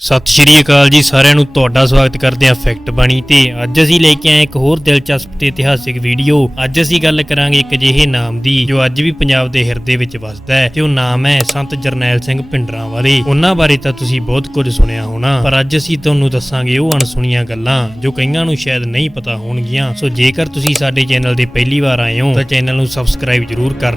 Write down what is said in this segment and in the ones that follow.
ਸਤਿ ਸ਼੍ਰੀ ਅਕਾਲ ਜੀ, ਸਾਰਿਆਂ ਨੂੰ ਤੁਹਾਡਾ ਸਵਾਗਤ ਕਰਦੇ ਹਾਂ ਫੈਕਟ ਬਾਣੀ ਤੇ। ਅੱਜ ਅਸੀਂ ਲੈ ਕੇ ਆਏ ਇੱਕ ਹੋਰ ਦਿਲਚਸਪ ਤੇ ਇਤਿਹਾਸਿਕ ਵੀਡੀਓ ਅੱਜ ਅਸੀਂ ਗੱਲ ਕਰਾਂਗੇ ਇੱਕ ਅਜਿਹੇ ਨਾਮ ਦੀ, ਜੋ ਅੱਜ ਵੀ ਪੰਜਾਬ ਦੇ ਹਿਰਦੇ ਵਿੱਚ ਵਸਦਾ ਹੈ, ਤੇ ਉਹ ਨਾਮ ਹੈ ਸੰਤ ਜਰਨੈਲ ਸਿੰਘ ਪਿੰਡਰਾਂ ਬਾਰੇ ਉਹਨਾਂ ਬਾਰੇ ਤਾਂ ਤੁਸੀਂ ਬਹੁਤ ਕੁਝ ਸੁਣਿਆ ਹੋਣਾ, ਪਰ ਅੱਜ ਅਸੀਂ ਤੁਹਾਨੂੰ ਦੱਸਾਂਗੇ ਉਹ ਅਣਸੁਣੀਆਂ ਗੱਲਾਂ, ਜੋ ਕਈਆਂ ਨੂੰ ਸ਼ਾਇਦ ਨਹੀਂ ਪਤਾ ਹੋਣਗੀਆਂ। ਸੋ ਜੇਕਰ ਤੁਸੀਂ ਸਾਡੇ ਚੈਨਲ ਦੇ ਪਹਿਲੀ ਵਾਰ ਆਏ ਹੋ, ਤਾਂ ਚੈਨਲ ਨੂੰ ਸਬਸਕ੍ਰਾਈਬ ਜਰੂਰ ਕਰ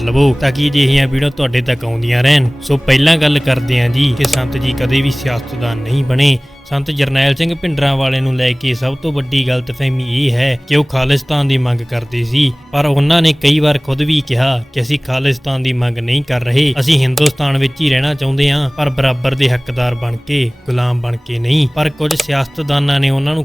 ਲਵੋ, ਤਾਂ ਕਿ ਅਜਿਹੀਆਂ ਵੀਡੀਓ ਤੁਹਾਡੇ ਤੱਕ ਆਉਂਦੀਆਂ ਰਹਿਣ। ਸੋ ਪਹਿਲਾਂ ਗੱਲ ਕਰਦੇ ਹਾਂ ਜੀ, ਕਿ ਸੰਤ ਜੀ ਕਦੇ ਵੀ ਸਿਆਸਤਦਾਨ ਨਹੀਂ ਬਣੇ। ਸੰਤ ਜਰਨੈਲ ਸਿੰਘ ਭਿੰਡਰਾਂ ਵਾਲੇ ਨੂੰ ਲੈ ਕੇ ਸਭ ਤੋਂ ਵੱਡੀ ਗਲਤਫਹਿਮੀ ਇਹ ਹੈ ਕਿ ਉਹ ਖਾਲਿਸਤਾਨ ਦੀ ਮੰਗ ਕਰਦੇ ਸੀ। ਪਰ ਉਹਨਾਂ ਨੇ ਕਈ ਵਾਰ ਖੁਦ ਵੀ ਕਿਹਾ ਕਿ ਅਸੀਂ ਖਾਲਿਸਤਾਨ ਦੀ ਮੰਗ ਨਹੀਂ ਕਰ ਰਹੇ। ਅਸੀਂ ਹਿੰਦੁਸਤਾਨ ਵਿੱਚ ਹੀ ਰਹਿਣਾ ਚਾਹੁੰਦੇ ਹਾਂ, ਪਰ ਬਰਾਬਰ ਦੇ ਹੱਕਦਾਰ ਬਣ ਕੇ, ਗੁਲਾਮ ਬਣ ਕੇ ਨਹੀਂ। ਪਰ ਕੁਝ ਸਿਆਸਤਦਾਨਾਂ ਨੇ ਉਹਨਾਂ ਨੂੰ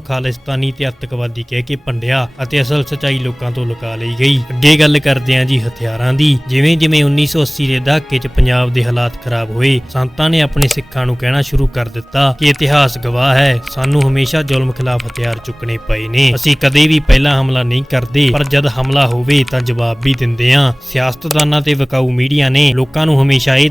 ਖਾਲਿਸਤਾਨੀ ਤੇ ਅੱਤਕਵਾਦੀ ਕਹਿ ਕੇ ਭੰਡਿਆ ਅਤੇ ਅਸਲ ਸਚਾਈ ਲੋਕਾਂ ਤੋਂ ਲੁਕਾ ਲਈ ਗਈ। ਅੱਗੇ ਗੱਲ ਕਰਦੇ ਹਾਂ ਜੀ ਹਥਿਆਰਾਂ ਦੀ। ਜਿਵੇਂ ਜਿਵੇਂ 1980 ਦੇ ਦਹਾਕੇ 'ਚ ਪੰਜਾਬ ਦੇ ਹਾਲਾਤ ਖਰਾਬ ਹੋਏ, ਸੰਤਾਂ ਨੇ ਆਪਣੇ ਸਿੱਖਾਂ ਨੂੰ ਕਹਿਣਾ ਸ਼ੁਰੂ ਕਰ ਦਿੱਤਾ ਕਿ ਇਤਿਹਾਸ ਗਵਾਹ ਹੈ। ਸਾਨੂੰ ਹਮੇਸ਼ਾ ਜ਼ੁਲਮ ਖਿਲਾਫ ਹਥਿਆਰ ਚੁੱਕਣੇ ਪਏ ਨੇ। ਅਸੀਂ ਕਦੇ ਵੀ ਪਹਿਲਾ ਹਮਲਾ ਨਹੀਂ ਕਰਦੇ, ਪਰ ਜਦ ਹਮਲਾ ਹੋਵੇ ਤਾਂ ਜਵਾਬ ਵੀ ਦਿੰਦੇ ਹਾਂ। ਸਿਆਸਤਦਾਨਾਂ ਤੇ ਵਿਕਾਊ ਮੀਡੀਆ ਨੇ ਲੋਕਾਂ ਨੂੰ ਹਮੇਸ਼ਾ ਇਹ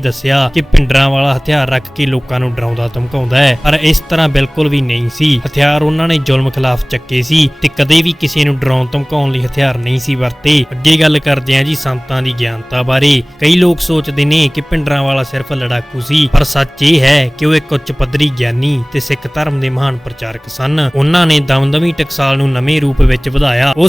ਦੱਸਿਆ ਕਿ ਪਿੰਡਰਾਂ ਵਾਲਾ ਹਥਿਆਰ ਰੱਖ ਕੇ ਲੋਕਾਂ ਨੂੰ ਡਰਾਉਂਦਾ ਧਮਕਾਉਂਦਾ ਹੈ। ਪਰ ਇਸ ਤਰ੍ਹਾਂ ਬਿਲਕੁਲ ਵੀ ਨਹੀਂ ਸੀ। ਹਥਿਆਰ ਉਹਨਾਂ ਨੇ ਜ਼ੁਲਮ ਖਿਲਾਫ ਚੱਕੇ ਸੀ ਤੇ ਕਦੇ ਵੀ ਕਿਸੇ ਨੂੰ ਡਰਾਉਣ, ਧਮਕਾਉਣ ਲਈ ਹਥਿਆਰ ਨਹੀਂ ਸੀ ਵਰਤੇ। ਅੱਗੇ ਗੱਲ ਕਰਦੇ ਹਾਂ ਜੀ ਸੰਤਾਂ ਦੀ ਗਿਆਨਤਾ ਬਾਰੇ। ਕਈ ਲੋਕ ਸੋਚਦੇ ਨੇ ਕਿ ਪਿੰਡਰਾਂ ਵਾਲਾ ਸਿਰਫ ਲੜਾਕੂ ਸੀ, ਪਰ ਸੱਚ ਇਹ ਹੈ ਕਿ ਉਹ ਇੱਕ ਉੱਚ ਪੱਧਰੀ ਗਿਆਨੀ ਤੇ ਸਿੱਖ ਧਰਮ ਦੇ ਮਹਾਨ ਪ੍ਰਚਾਰਕ ਸਨ। ਉਹਨਾਂ ਨੇ ਦਮਦਮੀ ਟਕਸਾਲ ਨੂੰ ਨਵੇਂ ਰੂਪ ਵਿੱਚ ਵਧਾਇਆ। ਉਹ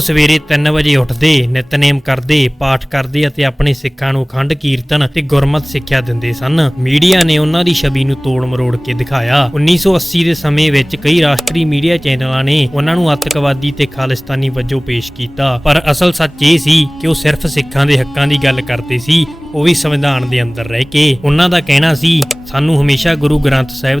ਸਵੇਰੇ 3 ਵਜੇ ਉੱਠਦੇ, ਨਿਤਨੇਮ ਕਰਦੇ, ਪਾਠ ਕਰਦੇ ਅਤੇ ਆਪਣੇ ਸਿੱਖਾਂ ਨੂੰ ਅਖੰਡ ਕੀਰਤਨ ਤੇ ਗੁਰਮਤ ਸਿੱਖਿਆ ਦਿੰਦੇ ਸਨ। ਮੀਡੀਆ ਨੇ ਉਹਨਾਂ ਦੀ ਛਵੀ ਨੂੰ ਤੋੜ ਮਰੋੜ ਕੇ ਦਿਖਾਇਆ। 1980 ਦੇ ਸਮੇਂ ਵਿੱਚ ਕਈ ਰਾਸ਼ਟਰੀ ਮੀਡੀਆ ਚੈਨਲਾਂ ਨੇ ਉਹਨਾਂ ਨੂੰ ਅੱਤਕਵਾਦੀ ਤੇ ਖਾਲਿਸਤਾਨੀ ਵਜੋਂ ਪੇਸ਼ ਕੀਤਾ। ਪਰ ਅਸਲ ਸੱਚ ਇਹ ਸੀ ਕਿ ਉਹ ਸਿਰਫ ਸਿੱਖਾਂ ਦੇ ਹੱਕਾਂ ਦੀ ਗੱਲ ਕਰਦੇ ਸੀ। ਉਹ ਵੀ ਸੰਵਿਧਾਨ ਦੇ ਅੰਦਰ ਰਹਿ ਕੇ। ਉਹਨਾਂ ਦਾ ਕਹਿਣਾ ਸੀ, ਸਾਨੂੰ ਹਮੇਸ਼ਾ ਗੁਰੂ ਗ੍ਰੰਥ ਸਾਹਿਬ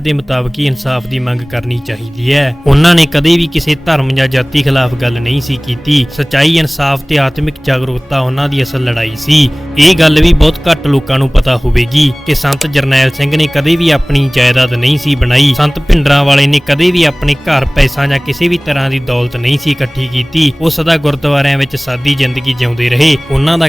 ਦੇ ਮੁਤਾਬਕ ਹੀ ਇਨਸਾਫ ਦੀ ਮੰਗ ਕਰਨੀ ਚਾਹੀਦੀ ਹੈ। ਉਹਨਾਂ ਨੇ ਕਦੇ ਵੀ ਕਿਸੇ ਧਰਮ ਜਾਂ ਜਾਤੀ ਖਿਲਾਫ ਗੱਲ ਨਹੀਂ ਸੀ ਕੀਤੀ। ਸਚਾਈ, ਇਨਸਾਫ ਤੇ ਆਤਮਿਕ ਜਾਗਰੂਕਤਾ ਉਹਨਾਂ ਦੀ ਅਸਲ ਲੜਾਈ ਸੀ। ਇਹ ਗੱਲ ਵੀ ਬਹੁਤ ਘੱਟ ਲੋਕਾਂ ਨੂੰ ਪਤਾ ਹੋਵੇਗੀ ਕਿ ਸੰਤ ਜਰਨੈਲ ਸਿੰਘ ਨੇ ਕਦੇ ਵੀ ਆਪਣੀ ਜਾਇਦਾਦ ਨਹੀਂ ਸੀ ਬਣਾਈ। ਸੰਤ ਭਿੰਡਰਾਂ ਵਾਲੇ ਨੇ ਕਦੇ ਵੀ ਆਪਣੇ ਘਰ ਪੈਸਾ ਜਾਂ ਕਿਸੇ ਵੀ ਤਰ੍ਹਾਂ ਦੀ ਦੌਲਤ ਨਹੀਂ ਸੀ ਇਕੱਠੀ ਕੀਤੀ। ਉਹ ਸਦਾ ਗੁਰਦੁਆਰਿਆਂ ਵਿੱਚ ਸਾਦੀ ਜ਼ਿੰਦਗੀ ਜਿਉਂਦੇ ਰਹੇ। ਉਹਨਾਂ ਦਾ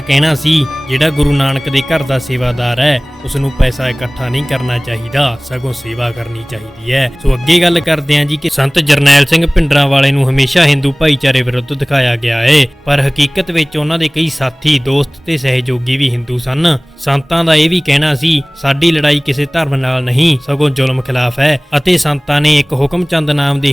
ਕਹਿਣਾ ਸੀ ਜਿਹੜਾ ਗੁਰੂ ਨਾਨਕ ਦੇ ਘਰ ਦਾ ਸੇਵਾਦਾਰ ਹੈ ਉਸ ਨੂੰ ਪੈਸਾ ਇਕੱਠਾ ਨਹੀਂ ਕਰਨਾ ਚਾਹੀਦਾ, ਸਗੋਂ ਸੇਵਾ ਕਰਨੀ ਚਾਹੀਦੀ ਹੈ। ਸੋ ਅੱਗੇ ਗੱਲ ਕਰਦੇ ਹਾਂ ਜੀ ਕਿ ਸੰਤ ਜਰਨੈਲ ਸਿੰਘ ਭਿੰਡਰਾਂ ਵਾਲੇ ਨੂੰ ਹਮੇਸ਼ਾ ਹਿੰਦੂ ਭਾਈਚਾਰੇ ਵਿਰੁੱਧ ਦਿਖਾਇਆ ਗਿਆ ਹੈ ਪਰ ਹਕੀਕਤ ਵਿੱਚ ਉਹਨਾਂ ਦੇ ਕਈ ਸਾਥੀ, ਦੋਸਤ ਤੇ ਸਹਿਯੋਗੀ ਵੀ ਹਿੰਦੂ ਸਨ। ਸੰਤਾਂ ਦਾ ਇਹ ਵੀ ਕਹਿਣਾ ਸੀ, ਸਾਡੀ ਲੜਾਈ ਕਿਸੇ ਧਰਮ ਨਾਲ ਨਹੀਂ, ਸਗੋਂ ਜ਼ੁਲਮ ਖਿਲਾਫ ਹੈ, ਅਤੇ ਸੰਤਾਂ ਨੇ ਇੱਕ ਹੁਕਮਚੰਦ ਨਾਮ ਦੇ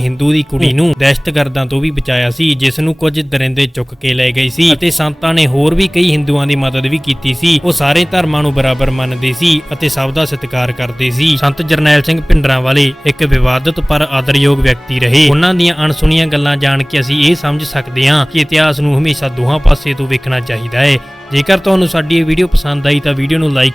ਹਿੰਦੂ ਦੀ ਕੁੜੀ ਨੂੰ ਦਹਿਸ਼ਤਗਰਦਾਂ ਤੋਂ ਵੀ ਬਚਾਇਆ ਸੀ, ਜਿਸ ਨੂੰ ਕੁਝ ਦਰਿੰਦੇ ਚੁੱਕ ਕੇ ਲੈ ਗਏ ਸੀ, ਅਤੇ ਸੰਤਾਂ ਨੇ ਹੋਰ ਵੀ ਕਈ ਹਿੰਦੂਆਂ ਦੀ ਮਦਦ ਵੀ ਕੀਤੀ ਸੀ। ਉਹ ਸਾਰੇ ਧਰਮਾਂ ਨੂੰ ਬਰਾਬਰ ਮੰਨਦੇ ਸੀ ਅਤੇ ਸਭ ਦਾ ਸਤਿਕਾਰ ਕਰਦੇ ਸੀ। ਸੰਤ ਜਰਨੈਲ ਸਿੰਘ ਭਿੰਡਰਾਂ ਵਾਲੇ ਇੱਕ ਵਿਵਾਦਤ ਪਰ ਆਦਰਯੋਗ ਵਿਅਕਤੀ ਰਹੇ। ਉਹਨਾਂ ਦੀਆਂ ਅਣਸੁਣੀਆਂ ਗੱਲਾਂ ਜਾਣ ਕੇ ਅਸੀਂ ਇਹ ਸਮਝ ਸਕਦੇ ਹਾਂ ਕਿ ਇਤਿਹਾਸ ਨੂੰ ਹਮੇਸ਼ਾ ਦੋਹਾਂ ਪਾਸੇ ਤੋਂ ਵੇਖਣਾ ਚਾਹੀਦਾ ਹੈ। ਜੇਕਰ ਤੁਹਾਨੂੰ ਸਾਡੀ ਇਹ ਵੀਡੀਓ ਪਸੰਦ ਆਈ ਤਾਂ ਵੀਡੀਓ ਨੂੰ ਲਾਈਕ,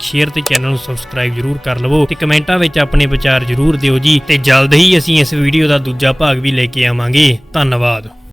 ਸ਼ੇਅਰ ਤੇ ਚੈਨਲ ਨੂੰ ਸਬਸਕ੍ਰਾਈਬ ਜਰੂਰ ਕਰ ਲਵੋ ਤੇ ਕਮੈਂਟਾਂ ਵਿੱਚ ਆਪਣੇ ਵਿਚਾਰ ਜਰੂਰ ਦਿਓ ਜੀ ਤੇ ਜਲਦ ਹੀ ਅਸੀਂ ਇਸ ਵੀਡੀਓ ਦਾ ਦੂਜਾ ਭਾਗ ਵੀ ਲੈ ਕੇ ਆਵਾਂਗੇ। ਧੰਨਵਾਦ।